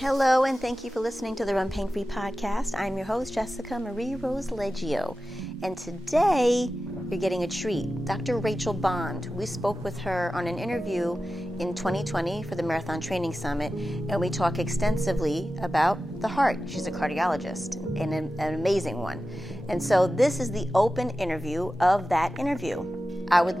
Hello, and thank you for listening to the Run Pain Free podcast. I'm your host, Jessica Marie Rose Leggio, and today you're getting a treat. Dr. Rachel Bond. We spoke with her on an interview in 2020 for the Marathon Training Summit, and we talk extensively about the heart. She's a cardiologist, and an, an amazing one. And so, this is the open interview of that interview. I would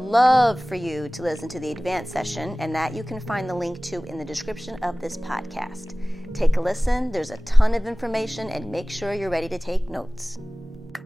love for you to listen to the advanced session, and that you can find the link to in the description of this podcast. Take a listen, there's a ton of information, and make sure you're ready to take notes.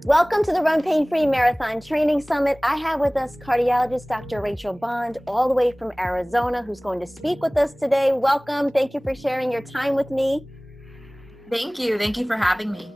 Welcome to the Run Pain Free Marathon Training Summit. I have with us cardiologist Dr. Rachel Bond, all the way from Arizona, who's going to speak with us today. Welcome. Thank you for sharing your time with me. Thank you. Thank you for having me.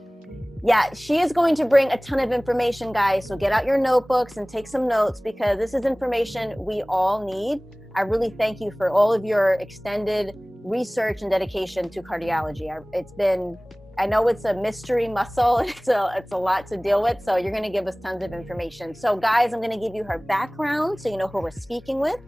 Yeah, she is going to bring a ton of information, guys. So get out your notebooks and take some notes because this is information we all need. I really thank you for all of your extended research and dedication to cardiology. It's been I know it's a mystery muscle. It's a it's a lot to deal with. So you're going to give us tons of information. So guys, I'm going to give you her background so you know who we're speaking with.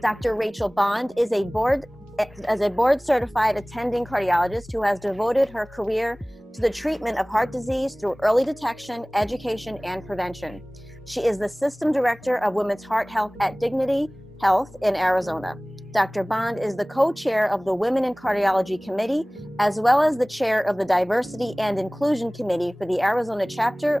Dr. Rachel Bond is a board eh, as a board certified attending cardiologist who has devoted her career to the treatment of heart disease through early detection, education, and prevention. She is the system director of women's heart health at Dignity Health in Arizona. Dr. Bond is the co chair of the Women in Cardiology Committee, as well as the chair of the Diversity and Inclusion Committee for the Arizona chapter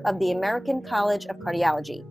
of the American College of Cardiology.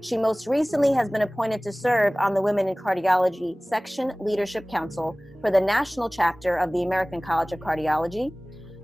She most recently has been appointed to serve on the Women in Cardiology Section Leadership Council for the national chapter of the American College of Cardiology.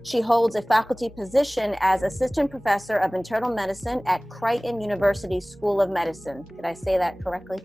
She holds a faculty position as assistant professor of internal medicine at Creighton University School of Medicine. Did I say that correctly?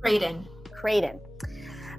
Creighton. Creighton.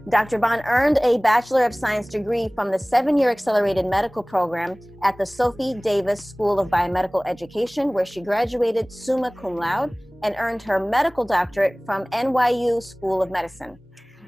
Dr. Bond earned a Bachelor of Science degree from the seven year accelerated medical program at the Sophie Davis School of Biomedical Education, where she graduated summa cum laude and earned her medical doctorate from NYU School of Medicine.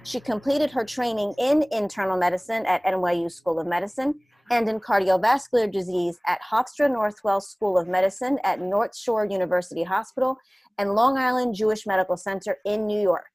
She completed her training in internal medicine at NYU School of Medicine and in cardiovascular disease at Hofstra Northwell School of Medicine at North Shore University Hospital and Long Island Jewish Medical Center in New York.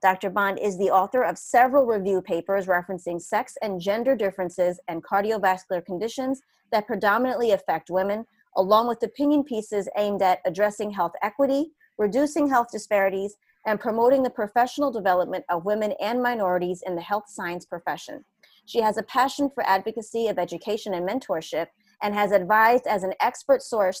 Dr. Bond is the author of several review papers referencing sex and gender differences and cardiovascular conditions that predominantly affect women, along with opinion pieces aimed at addressing health equity, reducing health disparities, and promoting the professional development of women and minorities in the health science profession. She has a passion for advocacy of education and mentorship and has advised as an expert source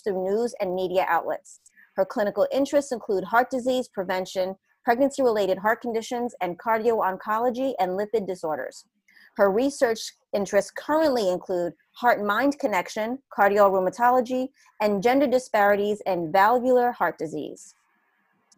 through news and media outlets. Her clinical interests include heart disease prevention, pregnancy related heart conditions, and cardio oncology and lipid disorders. Her research interests currently include heart mind connection, cardiorheumatology, and gender disparities and valvular heart disease.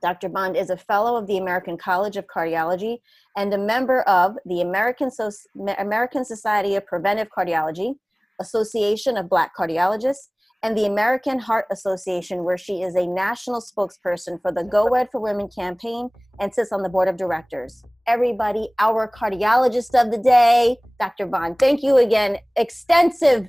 Dr. Bond is a fellow of the American College of Cardiology and a member of the American, so- American Society of Preventive Cardiology, Association of Black Cardiologists, and the American Heart Association, where she is a national spokesperson for the Go Red for Women campaign and sits on the board of directors. Everybody, our cardiologist of the day, Dr. Bond. Thank you again. Extensive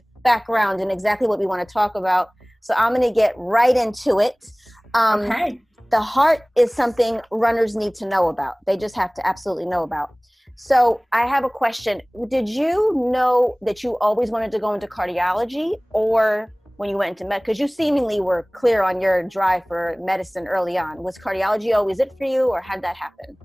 background and exactly what we want to talk about. So I'm going to get right into it. Um, okay. The heart is something runners need to know about. They just have to absolutely know about. So I have a question. Did you know that you always wanted to go into cardiology or when you went into med because you seemingly were clear on your drive for medicine early on was cardiology always it for you or had that happen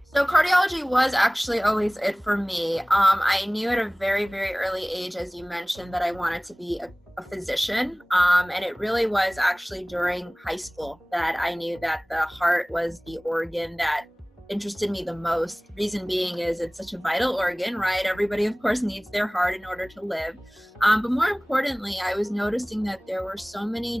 so cardiology was actually always it for me um, i knew at a very very early age as you mentioned that i wanted to be a, a physician um, and it really was actually during high school that i knew that the heart was the organ that interested me the most. Reason being is it's such a vital organ, right? Everybody, of course, needs their heart in order to live. Um, but more importantly, I was noticing that there were so many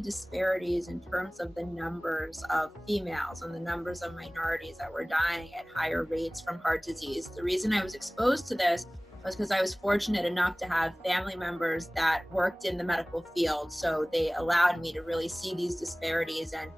disparities in terms of the numbers of females and the numbers of minorities that were dying at higher rates from heart disease. The reason I was exposed to this was because I was fortunate enough to have family members that worked in the medical field. So they allowed me to really see these disparities. And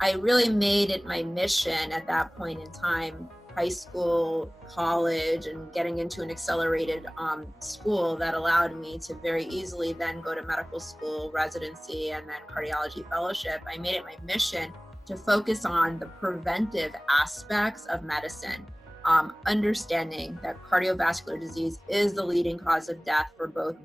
I really made it my mission at that point in time high school, college, and getting into an accelerated um, school that allowed me to very easily then go to medical school, residency, and then cardiology fellowship. I made it my mission to focus on the preventive aspects of medicine. Um, understanding that cardiovascular disease is the leading cause of death for both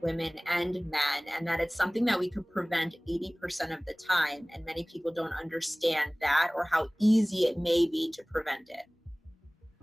women and men, and that it's something that we could prevent 80% of the time. And many people don't understand that or how easy it may be to prevent it.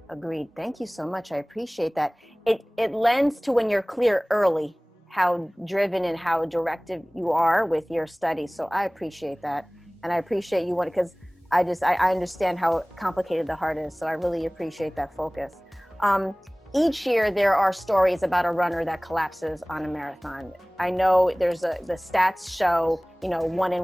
Agreed. Thank you so much. I appreciate that. It it lends to when you're clear early how driven and how directive you are with your studies. So I appreciate that, and I appreciate you want because I just I, I, understand how complicated the heart is. So I really appreciate that focus. Um, each year there are stories about a runner that collapses on a marathon. I know there's a the stats show you know one in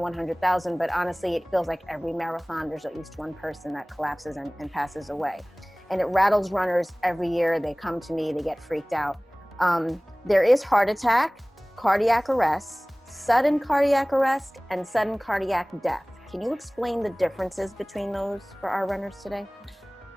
100,000, but honestly it feels like every marathon there's at least one person that collapses and, and passes away and it rattles runners every year. They come to me, they get freaked out. Um, there is heart attack, cardiac arrest, sudden cardiac arrest, and sudden cardiac death. Can you explain the differences between those for our runners today?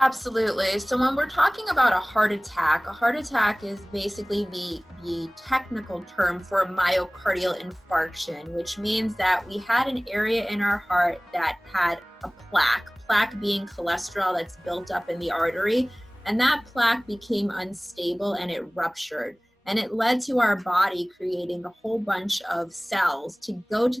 Absolutely. So when we're talking about a heart attack, a heart attack is basically the the technical term for a myocardial infarction, which means that we had an area in our heart that had a plaque, plaque being cholesterol that's built up in the artery, and that plaque became unstable and it ruptured. And it led to our body creating a whole bunch of cells to go to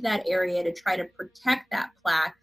that area to try to protect that plaque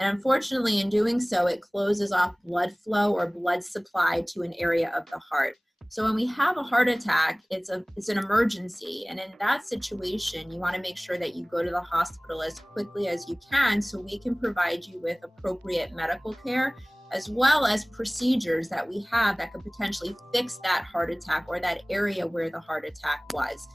and unfortunately, in doing so, it closes off blood flow or blood supply to an area of the heart. So when we have a heart attack, it's a it's an emergency, and in that situation, you want to make sure that you go to the hospital as quickly as you can, so we can provide you with appropriate medical care, as well as procedures that we have that could potentially fix that heart attack or that area where the heart attack was.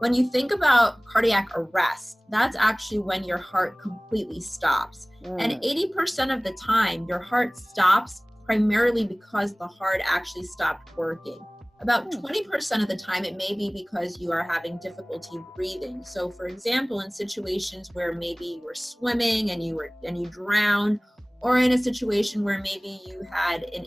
When you think about cardiac arrest, that's actually when your heart completely stops. Mm. And 80% of the time, your heart stops primarily because the heart actually stopped working. About 20% hmm. of the time, it may be because you are having difficulty breathing. So, for example, in situations where maybe you were swimming and you were and you drowned, or in a situation where maybe you had an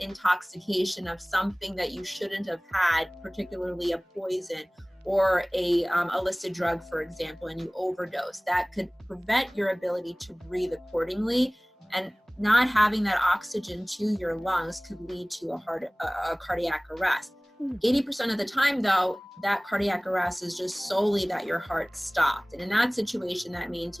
intoxication of something that you shouldn't have had, particularly a poison, or a um, illicit drug, for example, and you overdose, that could prevent your ability to breathe accordingly. And not having that oxygen to your lungs could lead to a heart a, a cardiac arrest. 80% hmm. of the time, though, that cardiac arrest is just solely that your heart stopped. And in that situation, that means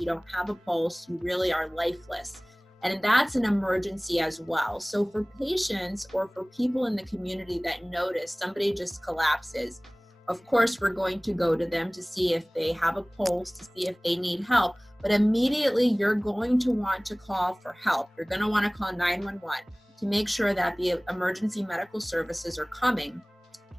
you don't have a pulse, you really are lifeless. And that's an emergency as well. So, for patients or for people in the community that notice somebody just collapses, of course, we're going to go to them to see if they have a pulse, to see if they need help. But immediately, you're going to want to call for help. You're going to want to call 911 to make sure that the emergency medical services are coming.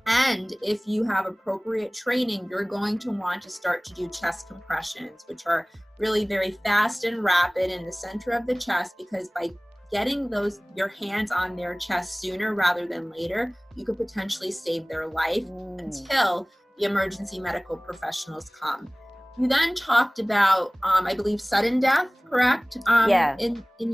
And if you have appropriate training, you're going to want to start to do chest compressions, which are really very fast and rapid in the center of the chest because by getting those your hands on their chest sooner rather than later, you could potentially save their life mm. until the emergency medical professionals come. You then talked about, um, I believe, sudden death, correct? Um, yeah. In in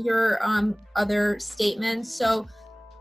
your um, other statements, so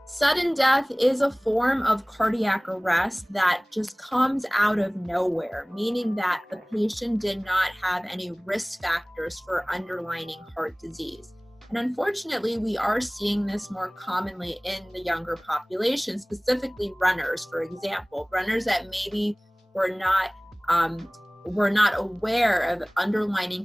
sudden death is a form of cardiac arrest that just comes out of nowhere, meaning that the patient did not have any risk factors for underlying heart disease. And unfortunately, we are seeing this more commonly in the younger population, specifically runners, for example, runners that maybe were not um, were not aware of underlying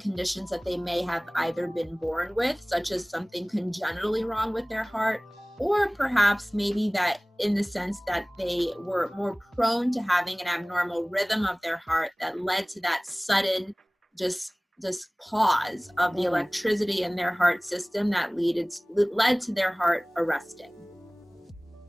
conditions that they may have either been born with, such as something congenitally wrong with their heart, or perhaps maybe that in the sense that they were more prone to having an abnormal rhythm of their heart that led to that sudden just this pause of the mm. electricity in their heart system that leaded led to their heart arresting.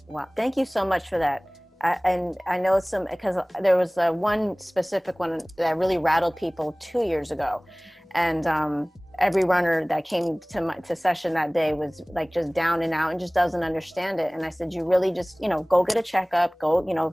Wow, thank you so much for that. I, and I know some because there was uh, one specific one that really rattled people two years ago, and um, every runner that came to my to session that day was like just down and out and just doesn't understand it. And I said, you really just you know go get a checkup, go you know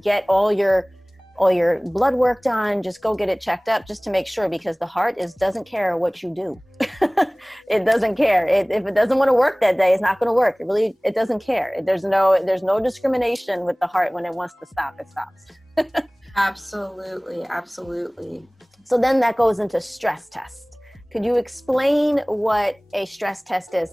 get all your all your blood work done just go get it checked up just to make sure because the heart is doesn't care what you do. It doesn't care. It, if it doesn't want to work that day it's not going to work. It really it doesn't care. There's no there's no discrimination with the heart when it wants to stop it stops. Absolutely. Absolutely. So then that goes into stress test could you explain what a stress test is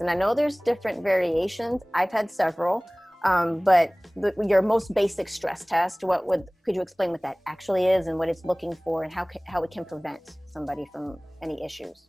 and i know there's different variations i've had several um, but the, your most basic stress test, what would could you explain what that actually is and what it's looking for and how how it can prevent somebody from any issues?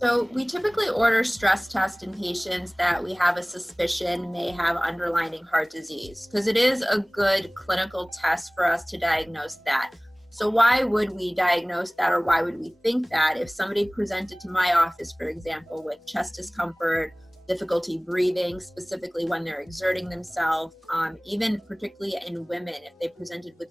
So we typically order stress tests in patients that we have a suspicion may have underlying heart disease because it is a good clinical test for us to diagnose that. So why would we diagnose that or why would we think that if somebody presented to my office, for example, with chest discomfort difficulty breathing, specifically when they're exerting themselves, um, even particularly in women, if they presented with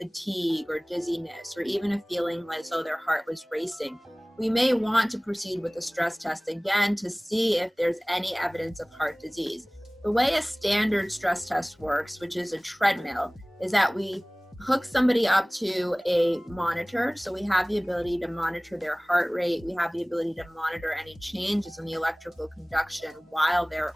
fatigue or dizziness, or even a feeling as though their heart was racing. We may want to proceed with a stress test again to see if there's any evidence of heart disease. The way a standard stress test works, which is a treadmill, is that we hook somebody up to a monitor. So we have the ability to monitor their heart rate. We have the ability to monitor any changes in the electrical conduction while they're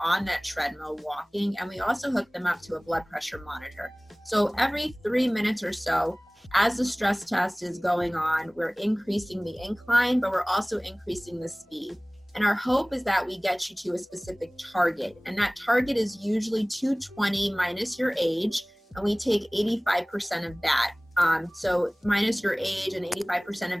on that treadmill walking. And we also hook them up to a blood pressure monitor. So every three minutes or so, as the stress test is going on, we're increasing the incline, but we're also increasing the speed. And our hope is that we get you to a specific target. And that target is usually 220 minus your age and we take 85% of that. Um, so minus your age and 85% of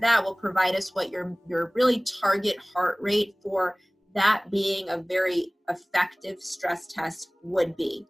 that will provide us what your your really target heart rate for that being a very effective stress test would be.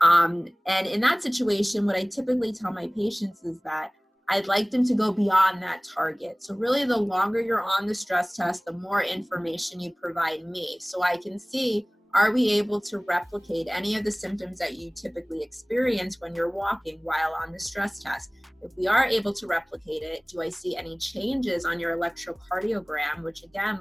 Um, and in that situation, what I typically tell my patients is that I'd like them to go beyond that target. So, really, the longer you're on the stress test, the more information you provide me. So, I can see are we able to replicate any of the symptoms that you typically experience when you're walking while on the stress test? If we are able to replicate it, do I see any changes on your electrocardiogram, which again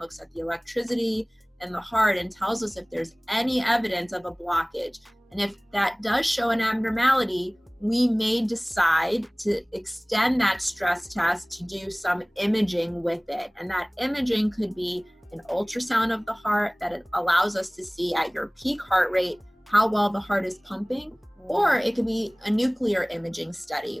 looks at the electricity in the heart and tells us if there's any evidence of a blockage? And if that does show an abnormality, we may decide to extend that stress test to do some imaging with it. And that imaging could be an ultrasound of the heart that allows us to see at your peak heart rate how well the heart is pumping. Or it could be a nuclear imaging study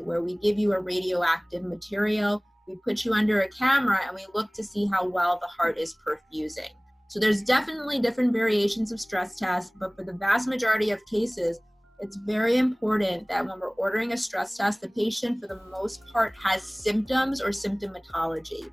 where we give you a radioactive material, we put you under a camera, and we look to see how well the heart is perfusing. So there's definitely different variations of stress tests, but for the vast majority of cases, it's very important that when we're ordering a stress test, the patient, for the most part, has symptoms or symptomatology.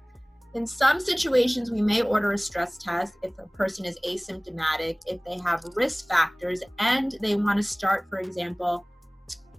In some situations, we may order a stress test if a person is asymptomatic, if they have risk factors, and they want to start, for example,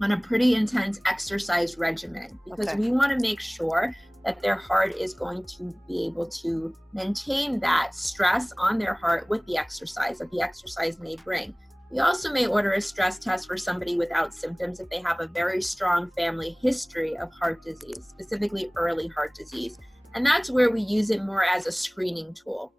on a pretty intense exercise regimen because okay. we want to make sure that their heart is going to be able to maintain that stress on their heart with the exercise that the exercise may bring. We also may order a stress test for somebody without symptoms if they have a very strong family history of heart disease, specifically early heart disease. And that's where we use it more as a screening tool.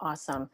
Awesome.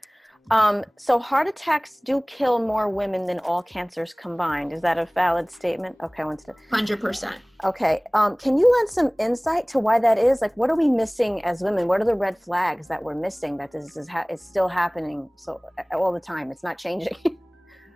Um, so heart attacks do kill more women than all cancers combined. Is that a valid statement? Okay, one second. Hundred percent. Okay. Um, can you lend some insight to why that is? Like, what are we missing as women? What are the red flags that we're missing that this is ha- it's still happening so all the time? It's not changing.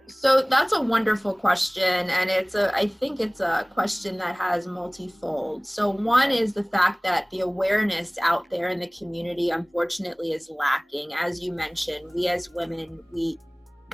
So that's a wonderful question, and it's a I think it's a question that has multifold. So one is the fact that the awareness out there in the community, unfortunately, is lacking. As you mentioned, we as women, we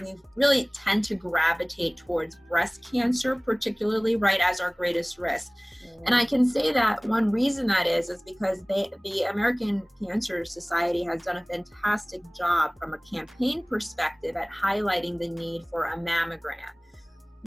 we really tend to gravitate towards breast cancer, particularly right as our greatest risk. Mm. And I can say that one reason that is is because they, the American Cancer Society has done a fantastic job from a campaign perspective at highlighting the need for a mammogram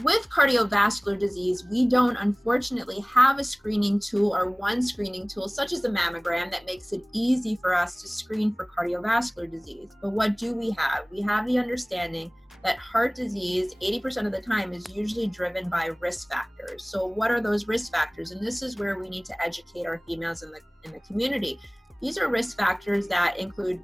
with cardiovascular disease, we don't unfortunately have a screening tool or one screening tool, such as a mammogram, that makes it easy for us to screen for cardiovascular disease. But what do we have? We have the understanding that heart disease, 80% of the time, is usually driven by risk factors. So, what are those risk factors? And this is where we need to educate our females in the, in the community. These are risk factors that include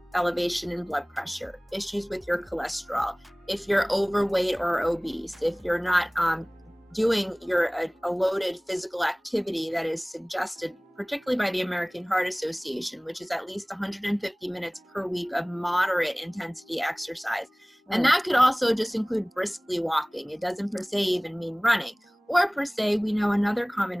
elevation in blood pressure, issues with your cholesterol, if you're overweight or obese, if you're not um, doing your a, a, loaded physical activity that is suggested particularly by the American Heart Association which is at least 150 minutes per week of moderate intensity exercise. And mm. that could also just include briskly walking. It doesn't per se even mean running. Or per se we know another common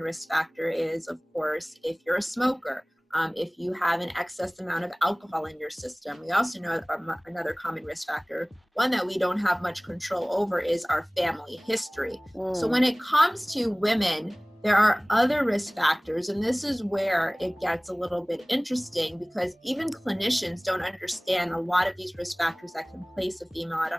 risk factor is of course if you're a smoker um, if you have an excess amount of alcohol in your system. We also know another common risk factor, one that we don't have much control over, is our family history. Mm. So when it comes to women, there are other risk factors, and this is where it gets a little bit interesting because even clinicians don't understand a lot of these risk factors that can place a female at a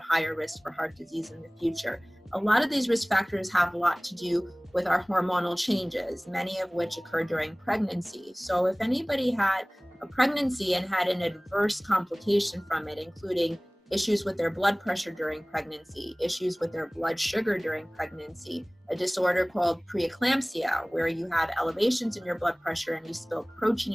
higher risk for heart disease in the future. A lot of these risk factors have a lot to do with our hormonal changes, many of which occur during pregnancy. So, if anybody had a pregnancy and had an adverse complication from it, including issues with their blood pressure during pregnancy, issues with their blood sugar during pregnancy, a disorder called preeclampsia, where you have elevations in your blood pressure and you spill protein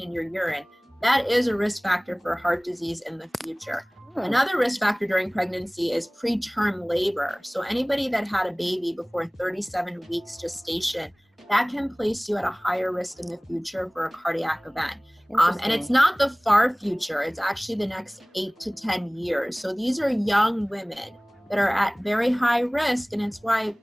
in your urine, that is a risk factor for heart disease in the future. Another risk factor during pregnancy is preterm labor. So, anybody that had a baby before 37 weeks gestation, that can place you at a higher risk in the future for a cardiac event. Um, and it's not the far future, it's actually the next eight to 10 years. So, these are young women that are at very high risk. And it's why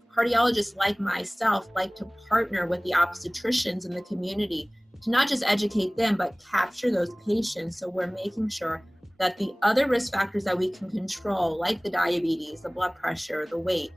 cardiologists like myself like to partner with the obstetricians in the community to not just educate them, but capture those patients. So, we're making sure that the other risk factors that we can control, like the diabetes, the blood pressure, the weight,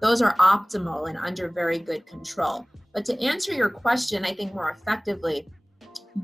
those are optimal and under very good control. But to answer your question, I think more effectively,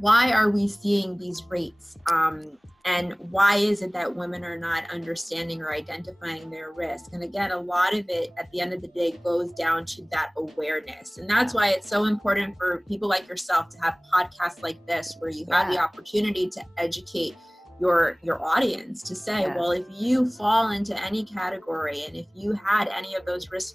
why are we seeing these rates? Um, and why is it that women are not understanding or identifying their risk? And again, a lot of it at the end of the day goes down to that awareness. And that's why it's so important for people like yourself to have podcasts like this where you yeah. have the opportunity to educate your your audience to say yeah. well if you fall into any category and if you had any of those risk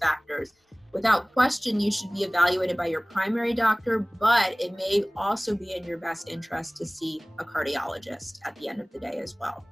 factors without question you should be evaluated by your primary doctor but it may also be in your best interest to see a cardiologist at the end of the day as well.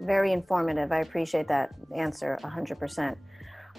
Very informative. I appreciate that answer 100%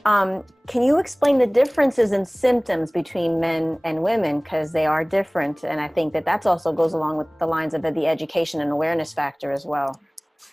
um, can you explain the differences in symptoms between men and women because they are different, and I think that that also goes along with the lines of the education and awareness factor as well.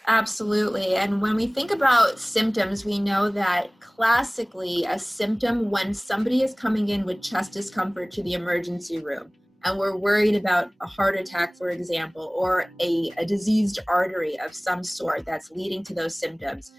Absolutely. And when we think about symptoms, we know that classically a symptom when somebody is coming in with chest discomfort to the emergency room and we're worried about a heart attack, for example, or a, a diseased artery of some sort that's leading to those symptoms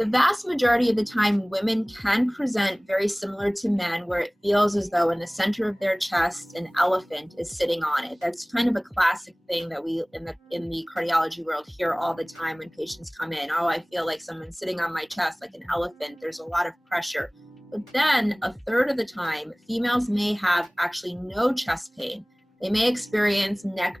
the vast majority of the time women can present very similar to men where it feels as though in the center of their chest an elephant is sitting on it. That's kind of a classic thing that we in the in the cardiology world hear all the time when patients come in. Oh i feel like someone's sitting on my chest like an elephant. There's a lot of pressure. But then a third of the time females may have actually no chest pain. They may experience neck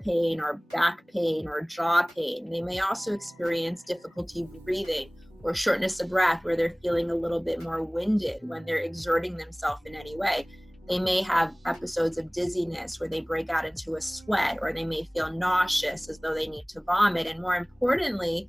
pain or back pain or jaw pain. They may also experience difficulty breathing or shortness of breath where they're feeling a little bit more winded when they're exerting themselves in any way. They may have episodes of dizziness where they break out into a sweat, or they may feel nauseous as though they need to vomit. And more importantly,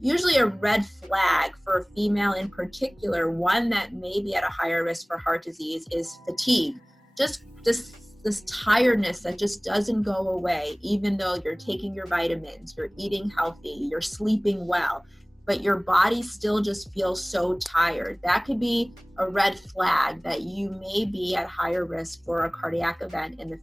usually a red flag for a female in particular, one that may be at a higher risk for heart disease, is fatigue. Just this this tiredness that just doesn't go away, even though you're taking your vitamins, you're eating healthy, you're sleeping well but your body still just feels so tired. That could be a red flag that you may be at higher risk for a cardiac event in the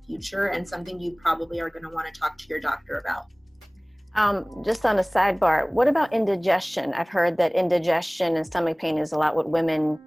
future and something you probably are going to want to talk to your doctor about. Um, just on a sidebar, what about indigestion? I've heard that indigestion and stomach pain is a lot what women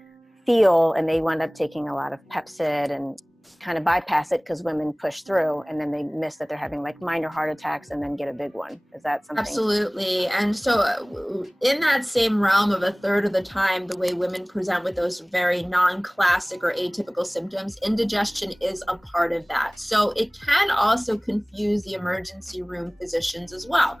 feel, and they wind up taking a lot of Pepcid and kind of bypass it because women push through and then they miss that they're having like minor heart attacks and then get a big one. Is that something? Absolutely. And so, uh, in that same realm of a third of the time, the way women present with those very non classic or atypical symptoms, indigestion is a part of that. So, it can also confuse the emergency room physicians as well.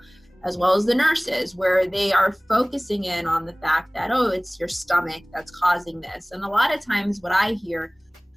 As well as the nurses, where they are focusing in on the fact that, oh, it's your stomach that's causing this. And a lot of times, what I hear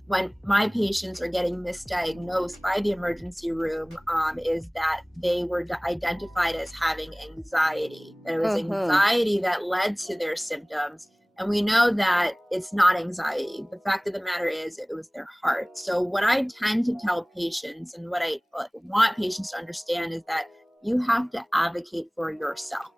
when my patients are getting misdiagnosed by the emergency room um, is that they were identified as having anxiety that it was mm-hmm. anxiety that led to their symptoms And we know that it's not anxiety. The fact of the matter is, it was their heart. So, what I tend to tell patients and what I want patients to understand is that you have to advocate for yourself.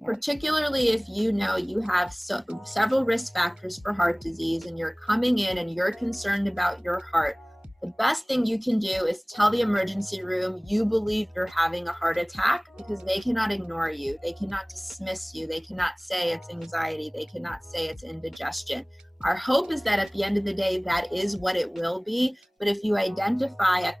Particularly if you know you have so, several risk factors for heart disease and you're coming in and you're concerned about your heart, the best thing you can do is tell the emergency room you believe you're having a heart attack because they cannot ignore you. They cannot dismiss you. They cannot say it's anxiety. They cannot say it's indigestion. Our hope is that at the end of the day, that is what it will be. But if you identify at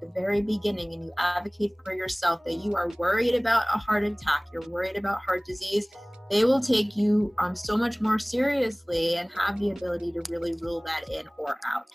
the very beginning and you advocate for yourself that you are worried about a heart attack, you're worried about heart disease, they will take you um, so much more seriously and have the ability to really rule that in or out.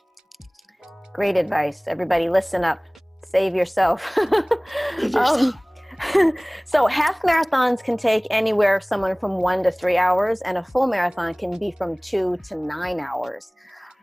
Great advice. Everybody, listen up. Save yourself. um, so, half marathons can take anywhere someone from one to three hours, and a full marathon can be from two to nine hours.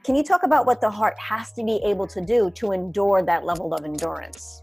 Can you talk about what the heart has to be able to do to endure that level of endurance?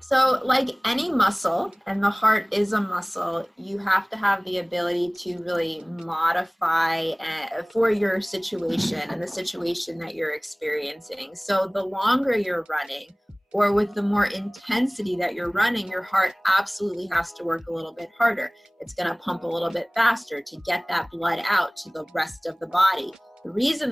So, like any muscle, and the heart is a muscle, you have to have the ability to really modify uh, for your situation and the situation that you're experiencing. So, the longer you're running, or with the more intensity that you're running, your heart absolutely has to work a little bit harder. It's going to pump a little bit faster to get that blood out to the rest of the body. The reason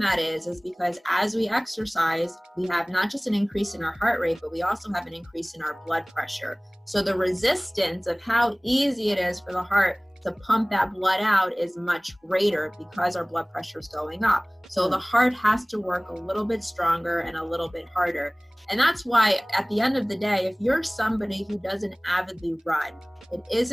that is, is because as we exercise, we have not just an increase in our heart rate, but we also have an increase in our blood pressure. So the resistance of how easy it is for the heart to pump that blood out is much greater because our blood pressure is going up. So the hmm. heart has to work a little bit stronger and a little bit harder. And that's why, at the end of the day, if you're somebody who doesn't avidly run, it is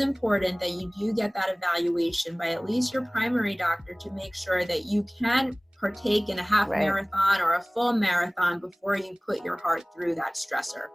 important that you do get that evaluation by at least your primary doctor to make sure that you can partake in a half right. marathon or a full marathon before you put your heart through that stressor.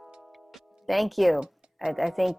Thank you. I, I think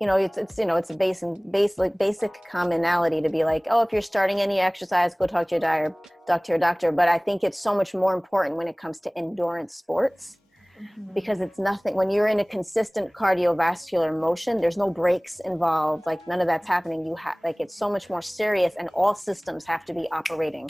you know it's it's you know it's a basic basic basic commonality to be like oh if you're starting any exercise go talk to your doctor talk to your doctor but i think it's so much more important when it comes to endurance sports mm-hmm. because it's nothing when you're in a consistent cardiovascular motion there's no breaks involved like none of that's happening you have like it's so much more serious and all systems have to be operating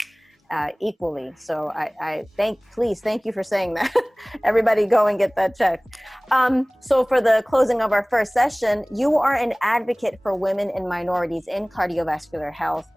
uh, equally. So I, I, thank, please, thank you for saying that. Everybody go and get that checked. Um, so for the closing of our first session, you are an advocate for women and minorities in cardiovascular health,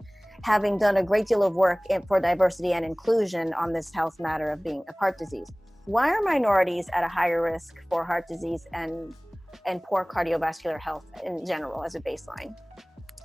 having done a great deal of work in, for diversity and inclusion on this health matter of being of heart disease. Why are minorities at a higher risk for heart disease and and poor cardiovascular health in general as a baseline?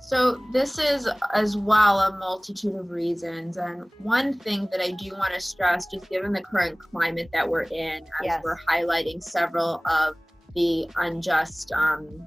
So, this is as well a multitude of reasons. And one thing that I do want to stress, just given the current climate that we're in, as yes. we're highlighting several of the unjust um,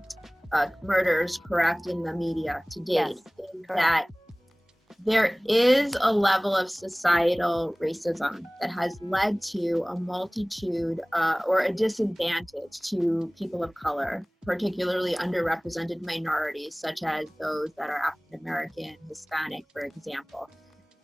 uh, murders, correct, in the media to date, yes. that there is a level of societal racism that has led to a multitude uh, or a disadvantage to people of color, particularly underrepresented minorities, such as those that are African American, Hispanic, for example.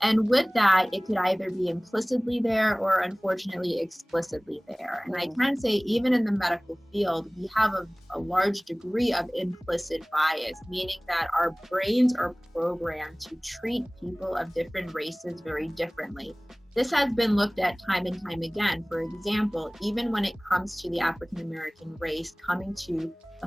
And with that, it could either be implicitly there or unfortunately explicitly there. And I mm-hmm. can say, even in the medical field, we have a, a, large degree of implicit bias, meaning that our brains are programmed to treat people of different races very differently. This has been looked at time and time again. For example, even when it comes to the African American race coming to the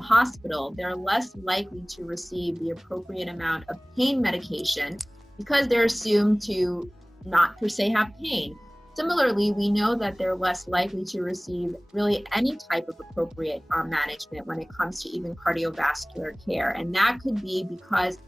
hospital, they're less likely to receive the appropriate amount of pain medication because they're assumed to not per se have pain. Similarly, we know that they're less likely to receive really any type of appropriate um, management when it comes to even cardiovascular care. And that could be because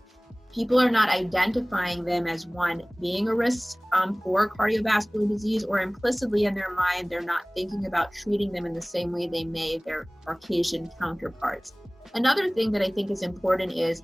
people are not identifying them as one being a risk um, for cardiovascular disease, or implicitly in their mind, they're not thinking about treating them in the same way they may their Caucasian counterparts. Another thing that I think is important is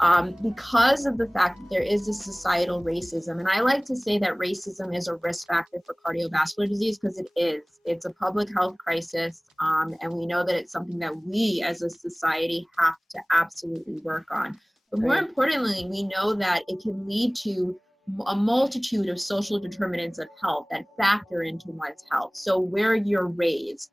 um, because of the fact that there is a societal racism. And I like to say that racism is a risk factor for cardiovascular disease because it is. It's a public health crisis. Um, and we know that it's something that we as a society have to absolutely work on. But more right. importantly, we know that it can lead to a multitude of social determinants of health that factor into one's health. So, where you're raised,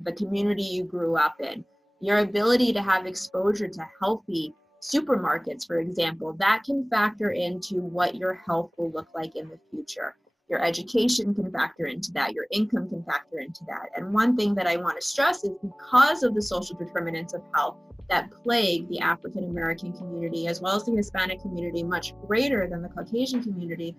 the community you grew up in, your ability to have exposure to healthy supermarkets, for example, that can factor into what your health will look like in the future. Your education can factor into that. Your income can factor into that. And one thing that I want to stress is because of the social determinants of health that plague the African American community as well as the Hispanic community much greater than the Caucasian community,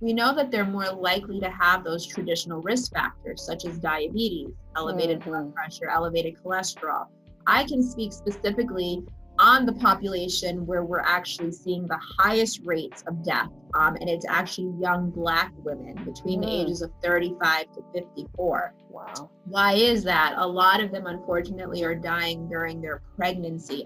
we know that they're more likely to have those traditional risk factors such as diabetes, elevated mm-hmm. blood pressure, elevated cholesterol. I can speak specifically on the population where we're actually seeing the highest rates of death. Um, and it's actually young Black women between mm. the ages of 35 to 54. Wow. Why is that? A lot of them, unfortunately, are dying during their pregnancy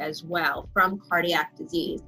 as well from cardiac disease.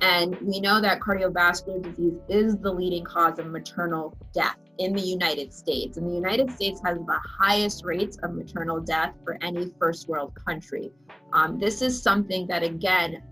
And we know that cardiovascular disease is the leading cause of maternal death in the United States. And the United States has the highest rates of maternal death for any first world country. Um, this is something that, again,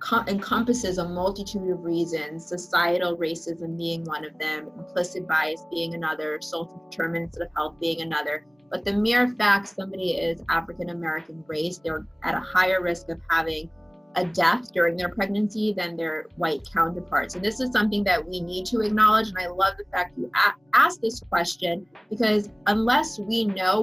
co- encompasses a multitude of reasons, societal racism being one of them, implicit bias being another, social determinants of health being another. But the mere fact somebody is African American race, they're at a higher risk of having a death during their pregnancy than their white counterparts. And this is something that we need to acknowledge. And I love the fact you asked this question because unless we know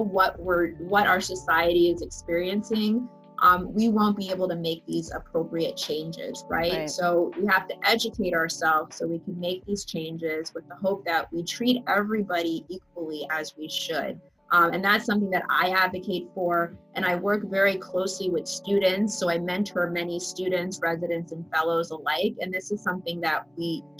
what we're what our society is experiencing, um, we won't be able to make these appropriate changes, right? right? So we have to educate ourselves so we can make these changes with the hope that we treat everybody equally as we should. Um, and that's something that I advocate for. And I work very closely with students. So I mentor many students, residents, and fellows alike. And this is something that we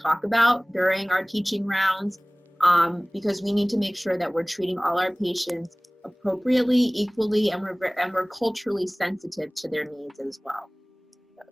talk about during our teaching rounds um, because we need to make sure that we're treating all our patients appropriately, equally, and we're, and we're culturally sensitive to their needs as well.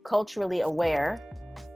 Culturally aware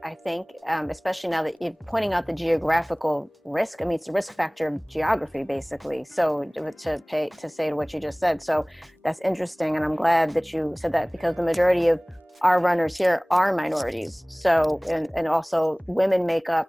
I think, um, especially now that you're pointing out the geographical risk. I mean, it's a risk factor of geography, basically. So to pay to say to what you just said, so that's interesting, and I'm glad that you said that because the majority of our runners here are minorities. So and and also women make up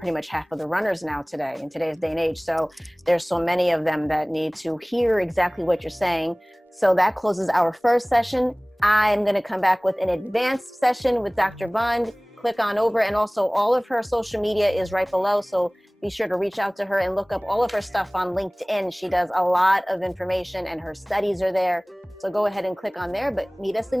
pretty much half of the runners now today in today's day and age. So there's so many of them that need to hear exactly what you're saying. So that closes our first session. I'm going to come back with an advanced session with Dr. Bond. Click on over, and also all of her social media is right below. So be sure to reach out to her and look up all of her stuff on LinkedIn. She does a lot of information, and her studies are there. So go ahead and click on there, but meet us in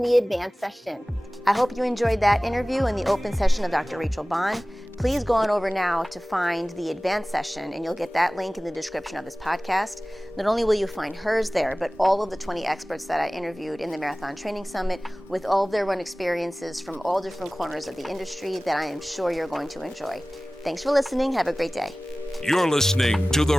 the advanced session. I hope you enjoyed that interview and the open session of Dr. Rachel Bond. Please go on over now to find the advanced session, and you'll get that link in the description of this podcast. Not only will you find hers there, but all of the 20 experts that I interviewed in the Marathon Training Summit with all of their run experiences from all different corners of the industry that I am sure you're going to enjoy. Thanks for listening. Have a great day. You're listening to the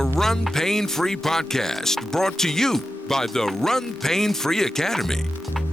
Run Pain Free podcast, brought to you by the Run Pain Free Academy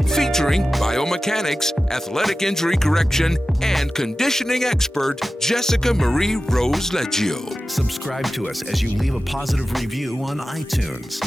featuring biomechanics, athletic injury correction, and conditioning expert Jessica Marie Rose Leggio. Subscribe to us as you leave a positive review on iTunes.